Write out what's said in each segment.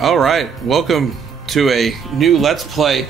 All right, welcome to a new Let's Play.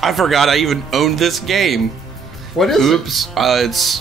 I forgot I even owned this game. What is Oops. Uh, it's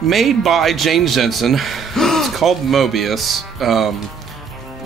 made by Jane Jensen. it's called Moebius. Um,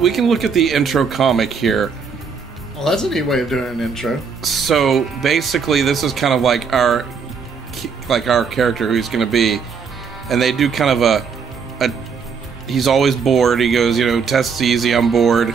we can look at the intro comic here. Well, that's a neat way of doing an intro. So basically, this is kind of like our like our character who he's going to be, and they do kind of a a. He's always bored. He goes, you know, tests easy. I'm bored.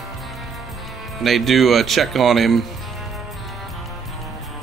And they do a check on him,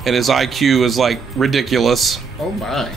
and his IQ is like ridiculous. Oh my.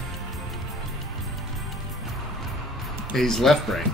He's left brain.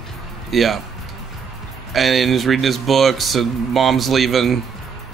Yeah. And he's reading his books, and mom's leaving.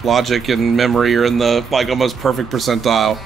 Logic and memory are in the like almost perfect percentile.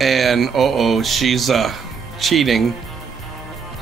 And uh oh, she's uh cheating.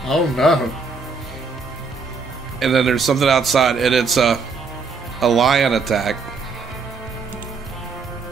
Oh no. And then there's something outside, and it's a a lion attack.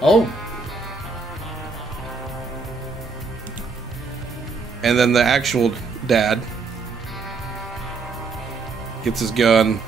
Oh. And then the actual dad gets his gun.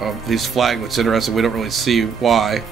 Oh, he's flagged. That's interesting. We don't really see why.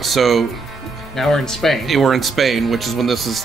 So Now we're in Spain. we're in Spain, which is when this is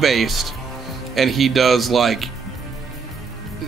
based, and he does like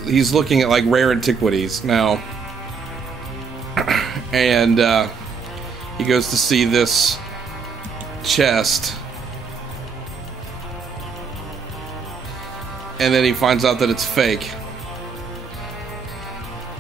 he's looking at like rare antiquities now, and uh, he goes to see this chest, and then he finds out that it's fake.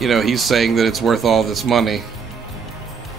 You know, he's saying that it's worth all this money,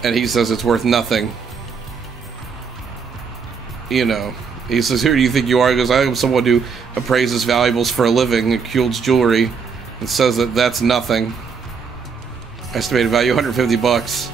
and he says it's worth nothing. You know, he says, "Who do you think you are?" He goes, "I am someone who appraises valuables for a living, accules jewelry, and says that that's nothing." Estimated value 150 bucks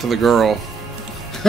to the girl,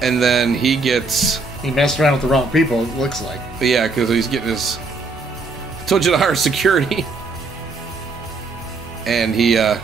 and then he gets He messed around with the wrong people, it looks like. yeah, because he's getting his. I told you to hire security, and he. uh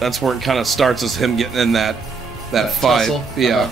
That's where it kind of starts as him getting in that that, That fight. tussle? Yeah. Uh-huh.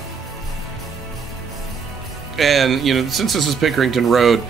And you know, since this is Pinkerton Road,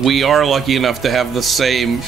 we are lucky enough to have the same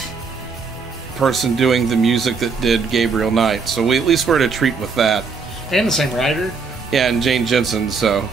person doing the music that did Gabriel Knight. So we at least we're at a treat with that. And the same writer. Yeah, and Jane Jensen. So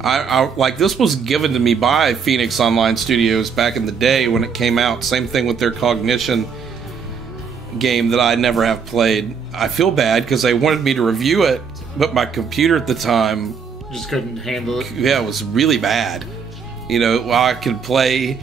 I, I like this was given to me by Phoenix Online Studios back in the day when it came out. Same thing with their Cognition game that I never have played. I feel bad because they wanted me to review it, but my computer at the time Just couldn't handle it. yeah, it was really bad. You know, while I could play,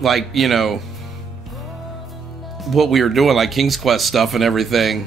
like, you know, what we were doing, like King's Quest stuff and everything.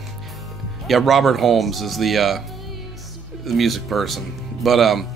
Yeah, Robert Holmes is the, uh, the music person. But, um,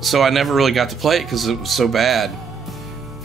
so I never really got to play it because it was so bad.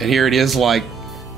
And here it is, like,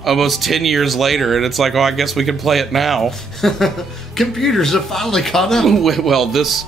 almost 10 years later, and it's like, oh, I guess we can play it now. Computers have finally caught up. well, this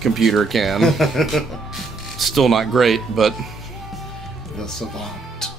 computer can. Still not great, but. the savant.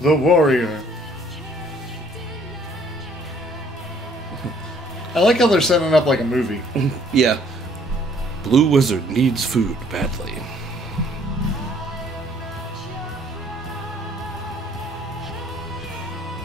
The warrior. I like how they're setting up like a movie. Yeah. Blue Wizard needs food badly.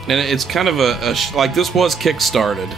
And it's kind of a, a sh- like this was kickstarted.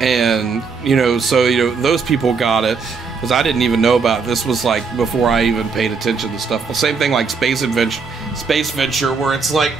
And, you know, so, you know, those people got it because I didn't even know about it. This was like before I even paid attention to stuff. The same thing like Space Adventure, Space Venture, where it's like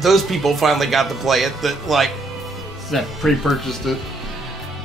those people finally got to play it that like That pre-purchased it.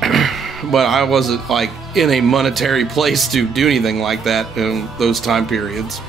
but I wasn't like in a monetary place to do anything like that in those time periods.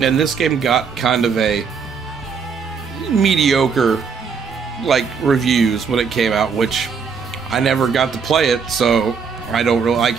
And this game got kind of a mediocre like reviews when it came out, which I never got to play it, so I don't really like.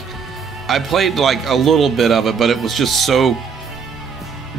I played like a little bit of it, but it was just so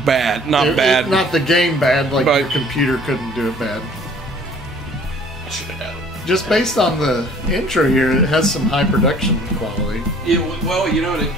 bad, not It- bad. it- not the game bad, like But- your computer couldn't do it bad. should have known. Just based on the intro here, it has some high production quality. Yeah, well, you know, they,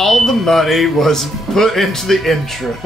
All the money was put into the intro.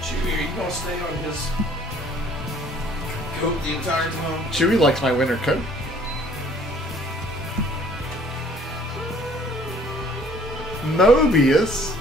Chewie, are you gonna stay on his coat the entire time? Chewie likes my winter coat. Moebius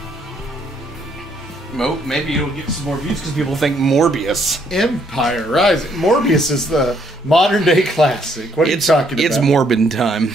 Mo, maybe it'll get some more views because people think Morbius. Empire Rising. Morbius is the modern day classic. What are It's you talking about? it's? Morbin time.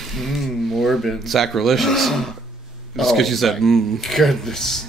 Morbid. Sacrilegious. Just because Oh, you said, mm. Goodness.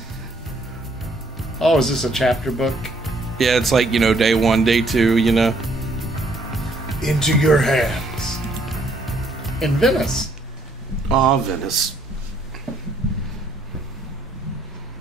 Oh, is this a chapter book? yeah, it's like you know, day one, day two. You know, Into your hands. In Venice. ah, Venice.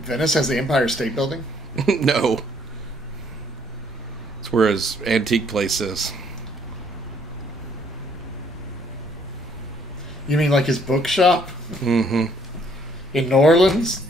Venice has the Empire State Building. no, it's where his antique place is. You mean like his bookshop? Mm-hmm. In New Orleans?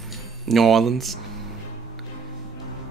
New Orleans.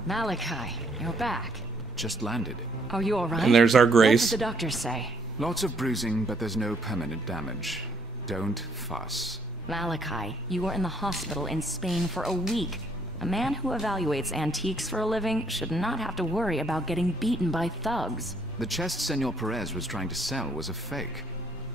Malachi, you're back. Just landed. Are you alright? And there's our Grace. What Grace. did the doctor say? Lots of bruising, but there's no permanent damage. Don't fuss. Malachi, you were in the hospital in Spain for a week. A man who evaluates antiques for a living should not have to worry about getting beaten by thugs. The chest Senor Perez was trying to sell was a fake.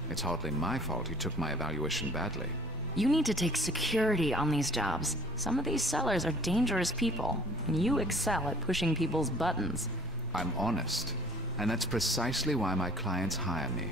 It's hardly my fault he took my evaluation badly. You need to take security on these jobs. Some of these sellers are dangerous people, and you excel at pushing people's buttons. I'm honest, and that's precisely why my clients hire me.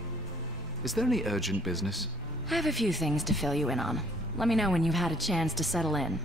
Is there any urgent business? I have a few things to fill you in on. Let me know when you've had a chance to settle in.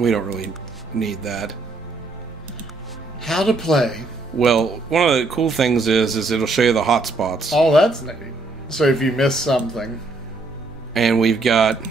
We don't really need that. How to play. Well, one of the cool things is is it'll show you the hot spots, Oh, that's neat. So if you miss something, and we've got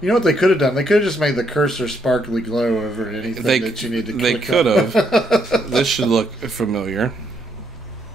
you know what they could have done? They could have just made the cursor sparkly glow over anything they that you need to they could have. this should look familiar,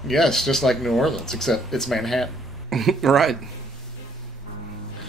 Yes, just like New Orleans, except it's Manhattan. right?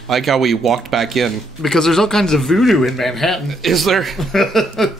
I like how we walked back in. Because there's all kinds of voodoo in Manhattan. Is there?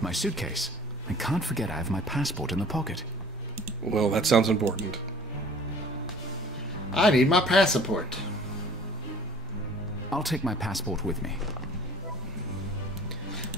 My suitcase. I can't forget I have my passport in the pocket. well, that sounds important. I need my passport. I'll take my passport with me.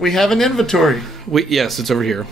We have an inventory. We yes, it's over here.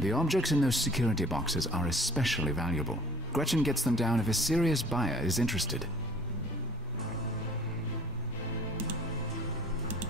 The objects in those security boxes are especially valuable. Gretchen gets them down if a serious buyer is interested.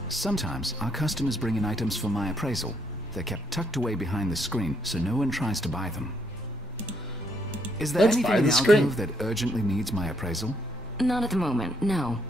Sometimes our customers bring in items for my appraisal. They're kept tucked away behind the screen so no one tries to buy them. Is there Let's anything buy in the the screen. alcove that urgently needs my appraisal? Not at the moment, no.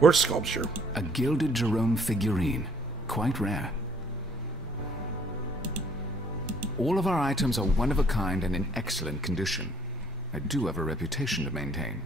Where's sculpture? A gilded Jerome figurine. Quite rare. All of our items are one of a kind and in excellent condition. I do have a reputation to maintain.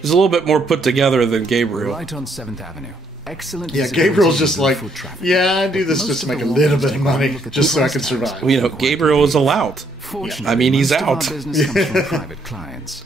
He's a little bit more put together than Gabriel. Right on 7th Avenue. Excellent Yeah, Gabriel's just like, traffic. yeah, I do this just to make a little bit of money, just so I can survive. Well, you know, Gabriel is a lout. Fortunately, I mean, he's most of our out. business comes from private clients.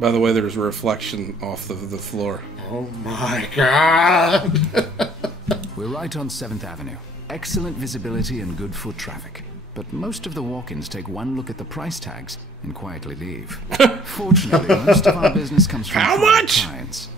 By the way, there's a reflection off the, the floor. Oh my god! We're right on 7th Avenue. Excellent visibility and good foot traffic. But most of the walk-ins take one look at the price tags and quietly leave. Fortunately, most of our business comes from How much? clients.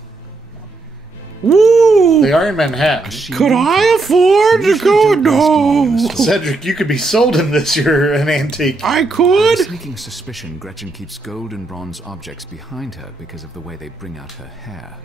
Woo! they are in Manhattan. Could I afford to Usually go? don't last long in the No. Cedric, you could be sold in this. You're an antique. I could. I have a could. sneaking suspicion Gretchen keeps gold and bronze objects behind her because of the way they bring out her hair.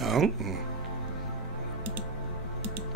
Oh,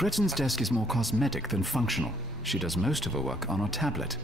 Gretchen's desk is more cosmetic than functional. She does most of her work on a tablet.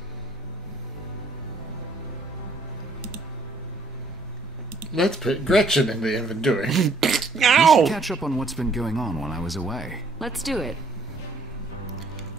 Let's put Gretchen in the inventory. ow! Catch up on what's been going on while I was away. Let's do it.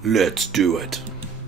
Let's do it.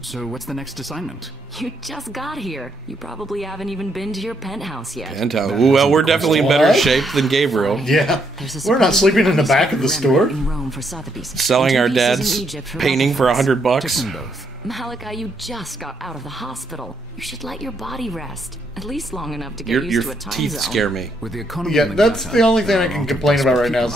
So what's the next assignment? You just got here. You probably haven't even been to your penthouse yet. Penthouse. Ooh, well, we're definitely in better shape than Gabriel. Yeah. We're not sleeping in the back of the store. In Rome for Sotheby's. Selling our two dad's Egypt for painting for a hundred bucks. them. Malachi, you just got out of the hospital. You should let your body rest, at least long enough to get Your, used your to a time teeth zone. scare me. With the economy Yeah, the that's the only thing I can complain about right now is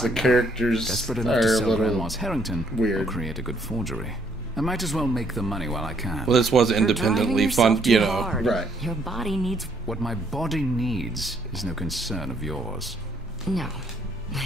the like that. characters Desperate are enough to a sell little Grandma's Harrington weird. or create a good forgery. I might as well make the money while I can. Well, this was independently yourself fun, you know. hard. Right. Your body needs what my body needs is no concern of yours. no.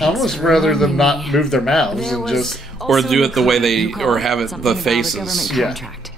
I almost rather them not move their mouths and just Or do it the way they- or have it the faces. Yeah. contract.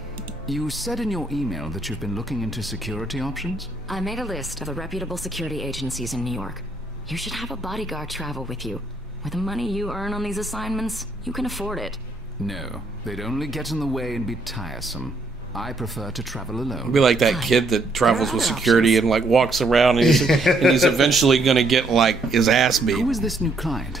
You said in your email that you've been looking into security options? I made a list of the reputable security agencies in New York. You should have a bodyguard travel with you. With the money you earn on these assignments, you can afford it. No, they'd only get in the way and be tiresome. I prefer to travel alone. Be like that kid that travels with security options. and like walks around and he's, and he's eventually gonna get like his ass beat. Who is this new client?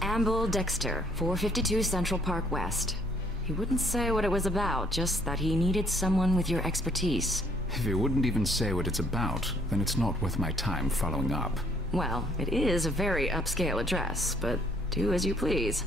Amble Dexter, 452 Central Park West. He wouldn't say what it was about, just that he needed someone with your expertise. If he wouldn't even say what it's about, then it's not worth my time following up. Well, it is a very upscale address, but do as you please.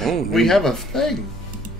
Oh, we have a thing.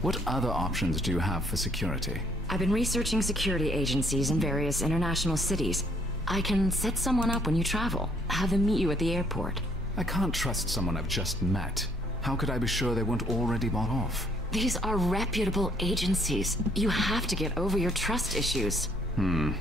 What other options do you have for security? I've been researching security agencies in various international cities. I can set someone up when you travel, have them meet you at the airport. I can't trust someone I've just met. How could I be sure they weren't already bought off? These are reputable agencies. You have to get over your trust issues. Hmm.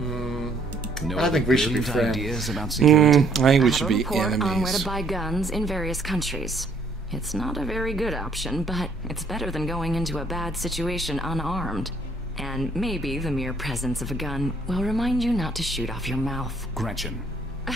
Mm. No I think we should be brilliant friends. ideas about security. Mm, I think we should have a be report on where enemies. to buy guns in various countries. It's not a very good option, but it's better than going into a bad situation unarmed. And maybe the mere presence of a gun will remind you not to shoot off your mouth. Gretchen,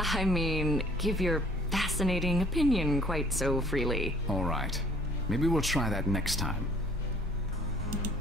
I mean, give your fascinating opinion quite so freely. all right. Maybe we'll try that next time.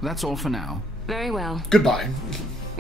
That's all for now. Very well. Goodbye.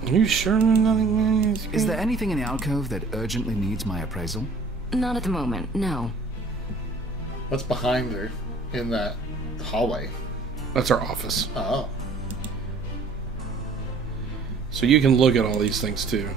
Are you sure nothing? Is there anything in the alcove that urgently needs my appraisal? Not at the moment, no. What's behind her in that hallway? That's our office. Oh. So you can look at all these things too.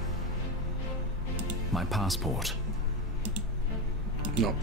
My passport. No.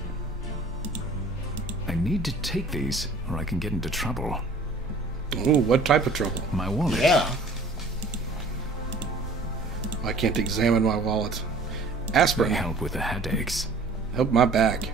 I need to take these, or I can get into trouble. Oh, what type of trouble? My wallet. Yeah. I can't examine my wallet. They Aspirin. help with the headaches. Help my back.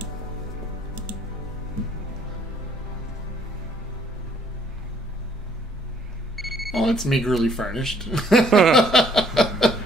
Oh, it's meagerly furnished. I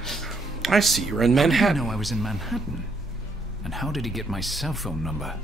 see you're in Manhattan. I Manhattan. know I was in Manhattan. And how did he get my cell phone number?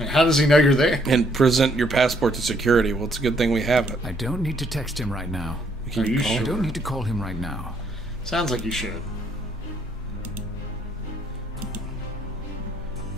and how does he know you're there? And present your passport to security. Well, it's a good thing we have it. I don't need to text him right now. Are you I sure? don't need to call him right now. Sounds like you should.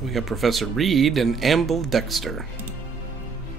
We got Professor Reed and Amble Dexter.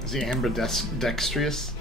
Is he ambidextrous?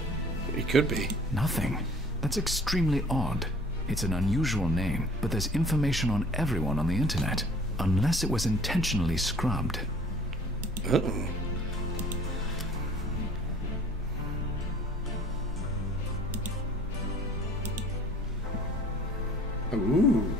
He could be. Nothing. That's extremely odd. It's an unusual name, but there's information on everyone on the internet. Unless it was intentionally scrubbed. Uh-oh. Ooh.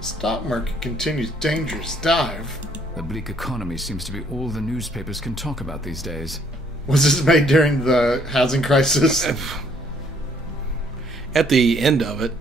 Stock market continues dangerous dive. The bleak economy seems to be all the newspapers can talk about these days. Was this made during the housing crisis? At the end of it,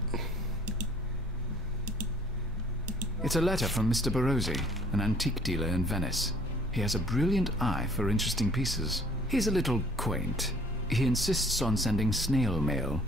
It's a letter from Mr. Barozzi, an antique dealer in Venice. He has a brilliant eye for interesting pieces. He's a little quaint. He insists on sending snail mail.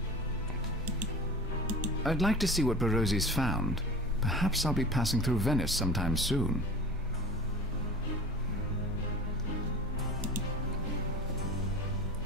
I'd like to see what Barozzi's found. Perhaps I'll be passing through Venice sometime soon.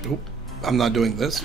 Nope, I'm not doing this.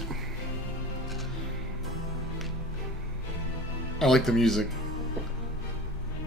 I like the music.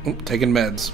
Oh, taking meds.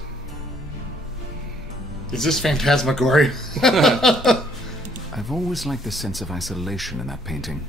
Is this phantasmagoria? I've always liked the sense of isolation in that painting.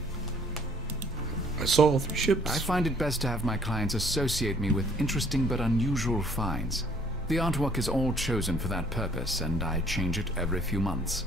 I saw three ships. I find it best to have my clients associate me with interesting but unusual finds. The artwork is all chosen for that purpose, and I change it every few months.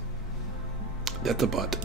At the butt.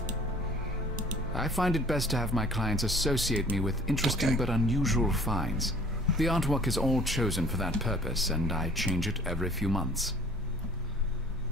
I find it best to have my clients associate me with interesting Okay. but unusual finds. The artwork is all chosen for that purpose, and I change it every few months.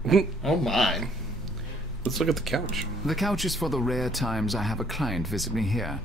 Oh my. Let's look at the couch. The couch is for the rare times I have a client visit me here.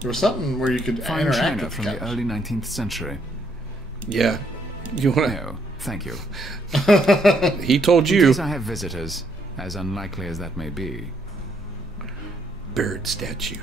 There was something where you could Fine interact china with from the the couch. early 19th century. Yeah. You wanna? No, thank you. He told In you. case I have visitors, as unlikely as that may be, Bird statue.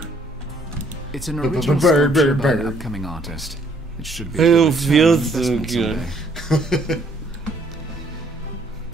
it's an B- b- original bird, sculpture bird, by an bird. upcoming artist. It should be. a Oh, good return feels so good.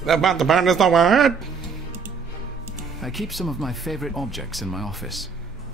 About the bird is the word. I keep some of my favorite objects in my office.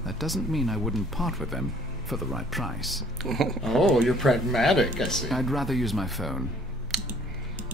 That doesn't mean I wouldn't part with them for the right price. Oh, you're pragmatic, I see. I'd rather use my phone.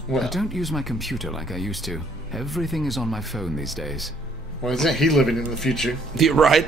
Well, I Well, don't use my computer like I used to. Everything is on my phone these days. well, isn't he living in the future? You're right.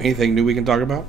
Anything new we can talk about?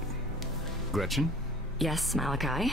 Gretchen, Yes, Malachi?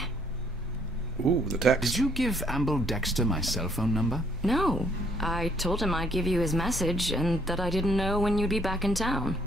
Ooh, the text. did you give Amble Dexter my cell phone number? No. I told him I'd give you his message and that I didn't know when you'd be back in town.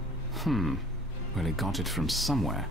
Hmm. Well, he got it from somewhere.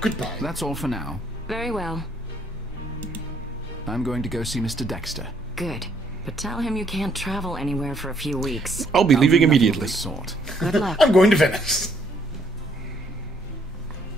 Goodbye. That's all for now. Very well. I'm going to go see Mr. Dexter. Good. But tell him you can't travel anywhere for a few weeks. I'll be I'll leaving do nothing of immediately. Sort. Good luck. I'm going to Venice.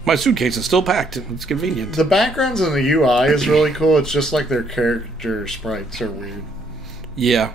My suitcase is still packed. It's convenient. The backgrounds in the UI is really cool. It's just like their character sprites are weird. Yeah.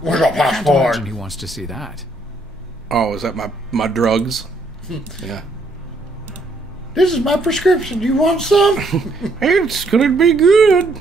Where's your passport? he wants to see that. Oh, is that my my drugs? Hmm. yeah. This is my prescription. Do you want some? It's gonna be good.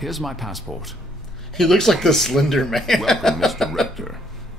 Here's my passport. he looks like the Slender Man. Welcome, Mr. Rector.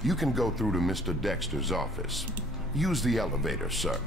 You can go through to Mr. Dexter's office. Use the elevator, sir.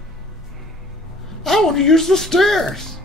I want to use the stairs.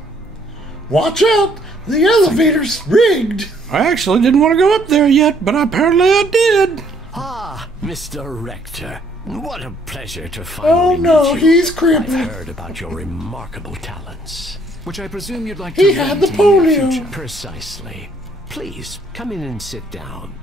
Watch out! The elevator's rigged. I actually didn't want to go up there yet, but apparently I did. Ah, Mr. Rector. What a pleasure to finally Oh no, meet you. he's I've heard about your remarkable talents. Which I presume you'd like He to had rent the in near polio. Precisely. Please, come in and sit down.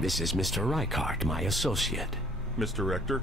This is Mr. Reichart, my associate. Mr. Rector?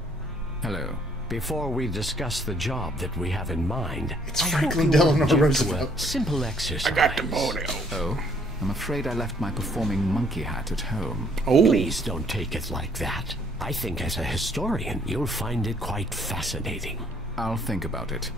Hello. Before we discuss the job that we have in mind, It's I Franklin hope Delano object to Roosevelt. A simple exercise. I got the polio. Oh, I'm afraid I left my performing monkey hat at home. Oh, Please don't take it like that. I think as a historian, you'll find it quite fascinating. I'll think about it.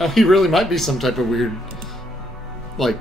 Oh, he really might be some type of weird, like,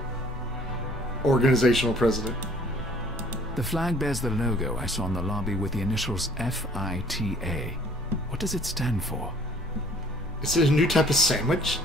organizational president. The flag bears the logo I saw in the lobby with the initials FITA. What does it stand for? Is it a new type of sandwich?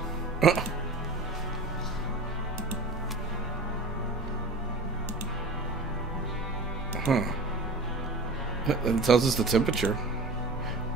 it tells us the temperature.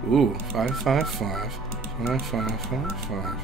Ooh, five five five, five five five five.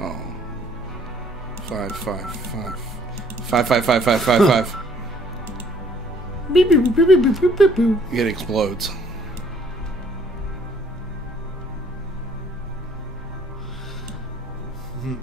Oh, five five five, five five five five five five. Beep, It explodes. Hmm.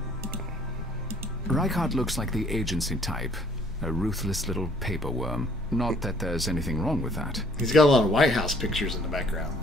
Reichard looks like the agency type. A ruthless little paper worm. Not that there's anything wrong with that. He's got a lot of White House pictures in the background.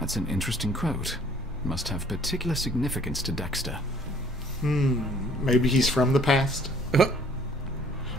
That's an interesting quote. Must have particular significance to Dexter. Maybe he's from the past.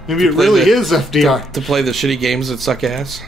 Maybe it really the- is FDR. To play the shitty games that suck ass.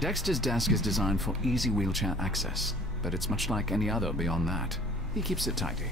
Dexter's desk is designed for easy wheelchair access, but it's much like any other beyond that. He keeps it tidy.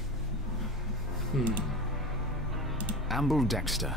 Hmm. Amble Dexter.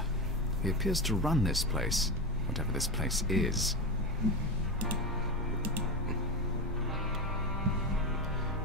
He appears to run this place, whatever this place is.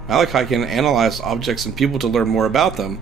Malachi can analyze objects and people to learn more about them.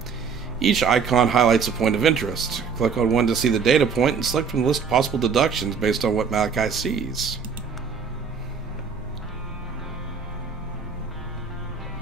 Each icon highlights a point of interest. Click on one to see the data point and select from the list of possible deductions based on what Malachi sees.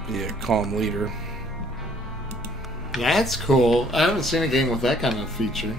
Be a calm leader. That's cool. I haven't seen a game with that kind of feature.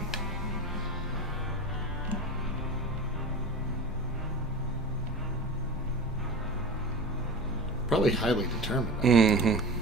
Probably highly determined. Mm.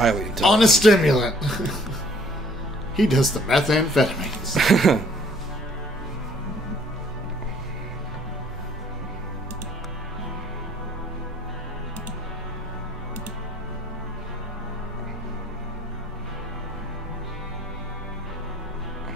Highly intelligent. On a stimulant. he does the methamphetamines.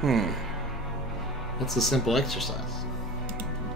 Hmm. What's the simple exercise?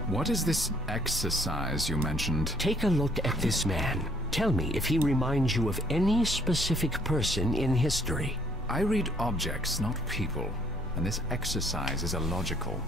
What is this exercise you mentioned? Take a look at this man. Tell me if he reminds you of any specific person in history. I read objects, not people. And this exercise is illogical.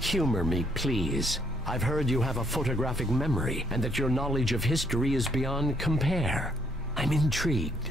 Humor me, please. I've heard you have a photographic memory and that your knowledge of history is beyond compare. I'm intrigued.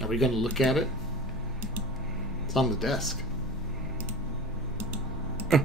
Are we going to look at it? It's on the desk.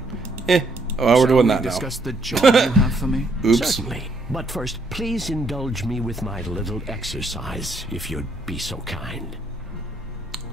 Eh. Oh, we're Shall doing we that now. discuss the job you have for me? Oops. Certainly. But first, please indulge me with my little exercise, if you'd be so kind.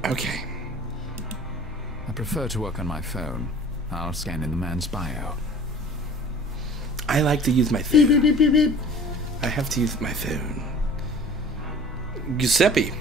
Okay. I prefer to work on my phone. I'll scan in the man's bio. I like to use my Beep, phone. beep, beep, beep, beep. I have to use my phone. Giuseppe.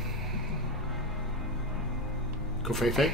Kofefe?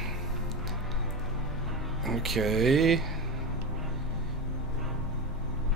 Okay.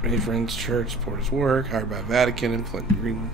Many friends, church, support his work, hired by Vatican and Flint Green.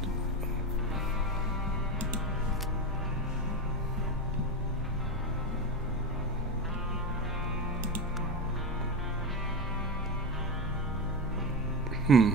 Hmm.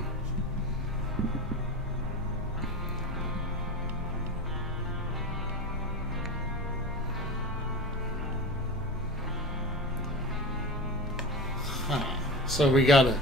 So we gotta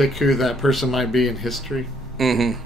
pick who that person might be in history. Mm-hmm.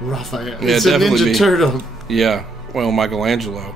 Raphael. Yeah, it's a Ninja. Turtle. Yeah. Well, Michelangelo.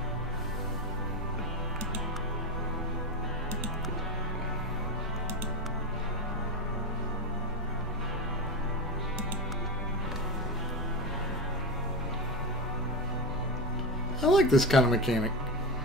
Like this kind of mechanic.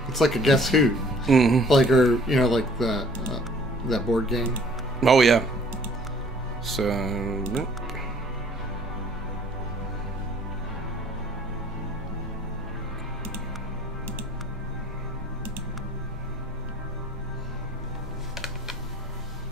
It's like a Guess Who, Mm-hmm. like or you know like that uh, that board game. Oh yeah. So.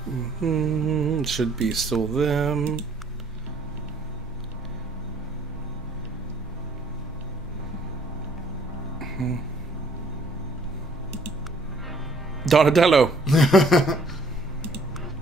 Mhm, Should be still them. Donatello.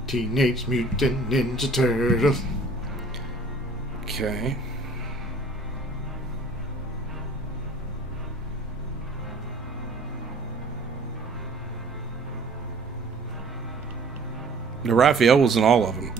Teenage Mutant Ninja Turtles. Okay. The Raphael was in all of them.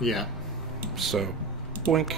Yeah. So, boink.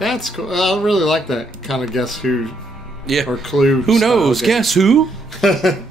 That's cool. I really like that kind of Guess Who Yeah. or Clue. Who knows? game. Guess who?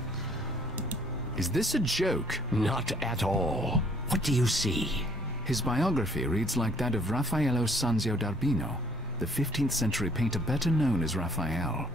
Is this a joke? Not at all. What do you see? His biography reads like that of Raffaello Sanzio da Urbino, the 15th century painter better known as Raphael.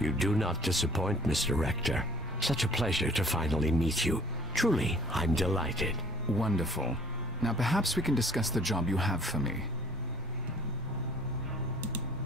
You do not disappoint, Mr. Rector. Such a pleasure to finally meet you. Truly, I'm delighted. Wonderful. Now perhaps we can discuss the job you have for me.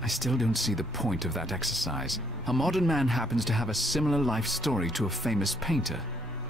I still don't see the point of that exercise. A modern man happens to have a similar life story to a famous painter.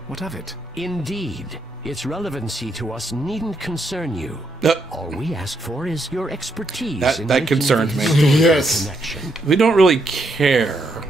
What of it? Indeed, its relevancy to us needn't concern you. Uh, All we ask for is your expertise. That- in that concerns me. Yes. Connection. we don't really care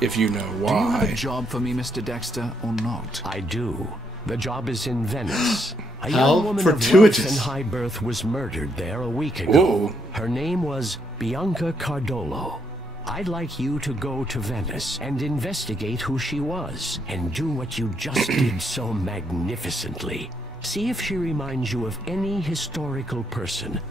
if you know why. Do you have a job for me, Mr. Dexter, or not? I do. The job is in Venice. A How young woman of wealth fortuitous. and high birth was murdered there a week ago. Whoa. Her name was Bianca Cardolo. I'd like you to go to Venice and investigate who she was, and do what you just did so magnificently. See if she reminds you of any historical person.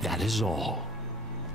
That is all.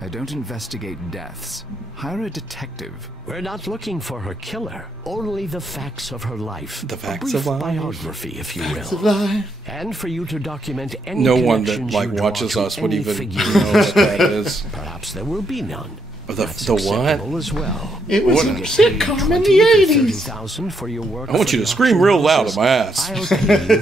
I don't investigate deaths. Hire a detective. We're not looking for her killer, only the facts of her life. The facts brief of life. biography, if you will. Lie. And for you to document any No one that like watches us would even figure know in what that history. is. Perhaps there will be none. The- That's the what? as well. It was What a a- sitcom in the 80s. 30,000 for your work I want for you to scream real loud houses. at my ass. I'll pay you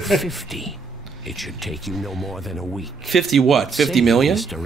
50. It should take you no more than a week. 50 what? 50 million? Mr.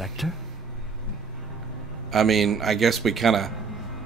Rector? I mean, I guess we kind of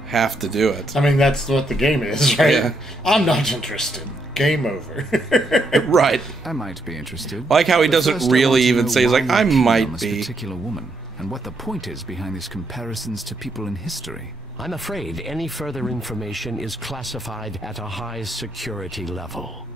have to do it. I mean, that's what the game is, right? Yeah. I'm not interested. Game over. Right. I might be interested. I like how he doesn't first really even say, he's like, I might on this be. particular woman, and what the point is behind these comparisons to people in history. I'm afraid any further information is classified at a high security level.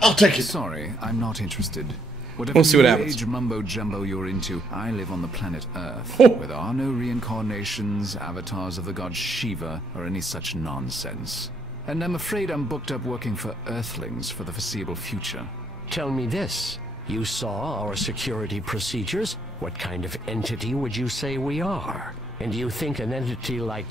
I'll take it. Sorry, I'm not interested. Whatever We'll see what happens. age mumbo jumbo you're into, I live on the planet Earth, where there are no reincarnations, avatars of the god Shiva, or any such nonsense. And I'm afraid I'm booked up working for Earthlings for the foreseeable future. Tell me this. You saw our security procedures? What kind of entity would you say we are? And do you think an entity like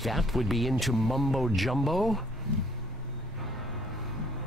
that would be into mumbo jumbo?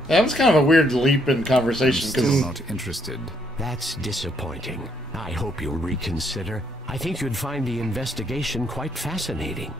That was kind of a weird leap in conversation. I'm conversation still not interested. That's disappointing. I hope you'll reconsider. I think you'd find the investigation quite fascinating.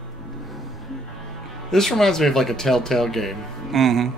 this reminds me of like a Telltale game. Mm-hmm.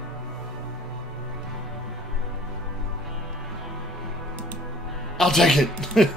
I'll take it.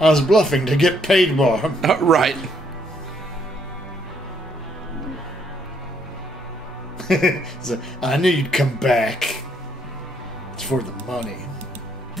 I was bluffing to get paid more. Uh, right. So, I knew you'd come back. It's for the money.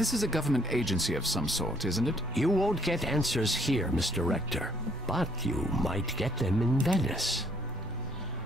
This is a government agency of some sort, isn't it? You won't get answers here, Mr. Rector, but you might get them in Venice.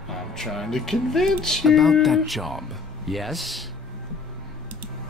I'm trying to convince you. About that job. Yes?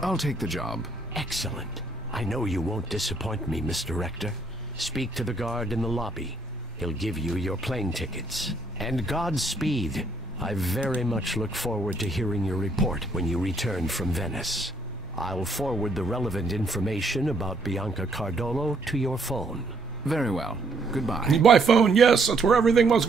I'll take the job. Excellent. I know you won't disappoint me, Mr. Rector. Speak to the guard in the lobby. He'll give you your plane tickets. And Godspeed. I very much look forward to hearing your report when you return from Venice. I'll forward the relevant information about Bianca Cardolo to your phone. Very well. Goodbye. My phone, yes, that's where everything must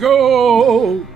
go.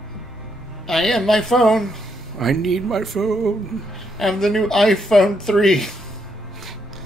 I am my phone. I need my phone. I have the new iPhone 3.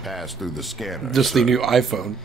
Pass through the scanner. Just the new iPhone.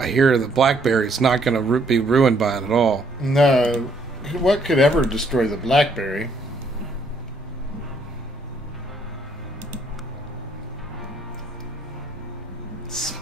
I hear the BlackBerry's not going to be ruined by it at all. No. What could ever destroy the Blackberry?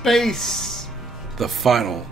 Space. The final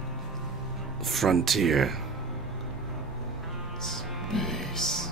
frontier. Space.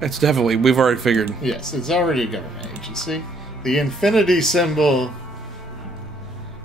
It's definitely, we've already figured. Yes, it's already a government agency. The infinity symbol.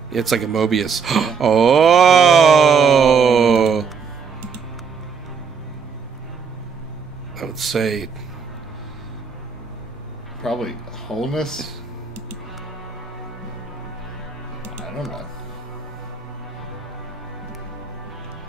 It's like a Mobius. oh! I would say Probably wholeness. I don't know.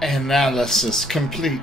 Analysis complete.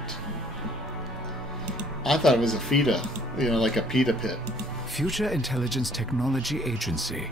I thought it was a FIDA, you know, like a PETA pit. Future Intelligence Technology Agency.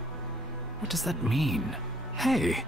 What does that mean? Hey,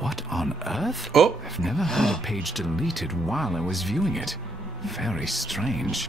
what on earth? Oh. I've never heard a page deleted while I was viewing it. Very strange.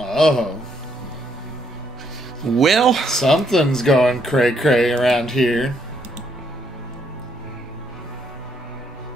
Oh, Well, something's going cray cray around here.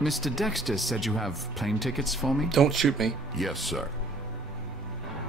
Mr. Dexter said you have plane tickets for me? don't shoot me. Yes, sir.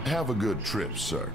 Have a good trip, sir.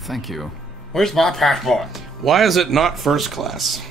Thank you. Where's my passport? Why is it not first class?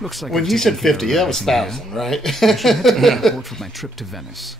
Looks like When I've he said taken care 50, that was everything here. 1,000, right? I should head to the airport for my trip to Venice.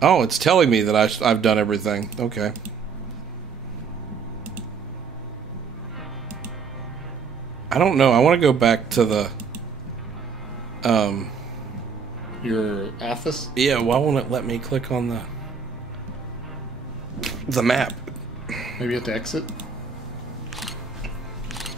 Oh, it's telling me that I I've done everything. Okay. I don't know. I want to go back to the. Um. Your office? Yeah. Why won't it let me click on the the map? Maybe you have to exit?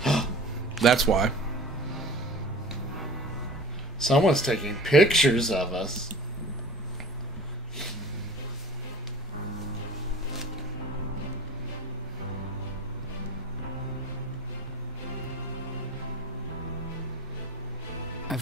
That's why. Someone's taking pictures of us.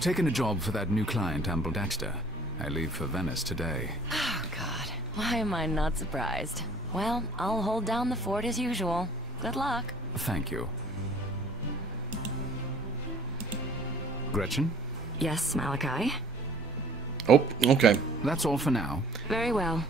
I've taken a job for that new client, Amble Dexter. I leave for Venice today. Oh, God. Why am I not surprised? Well, I'll hold down the fort as usual. Good luck. Thank you. Gretchen, Yes, Malachi. Oh, okay. that's all for now. Very well.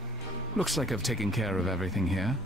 Looks like I've taken care of everything here.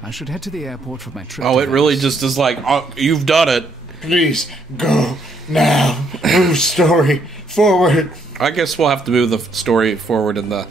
I should head to the airport for my trip. Oh, to it really just is like, oh, you've done it. Please go now. Move story forward. I guess we'll have to move the story forward in the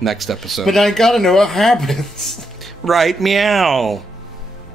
next episode. But I gotta know what happens. right, meow.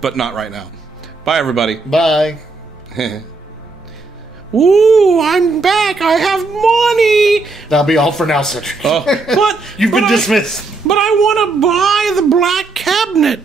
But not right now. Bye, everybody. Bye. Ooh, I'm back. I have money. That'll be all for now, Cedric. Oh, but You've been but I- dismissed. but I want to buy the black cabinet.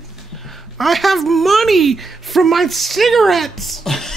I have money from my cigarettes.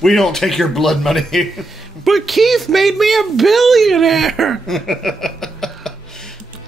We don't take your blood money. But Keith made me a billionaire.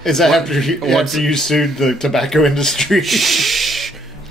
Is that after you, after you sued the tobacco industry?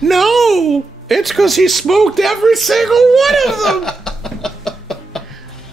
No, it's because he smoked every single one of them.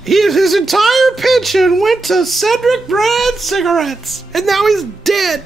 he, his entire pension went to Cedric Brand cigarettes, and now he's dead.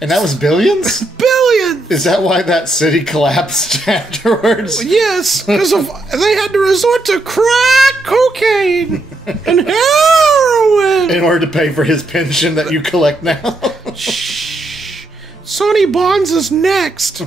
And that was billions? Billions. Is that why that city collapsed afterwards? Yes, because of they had to resort to crack cocaine and heroin. In order to pay for his pension that you collect now? Shh. Sonny Bonds is next.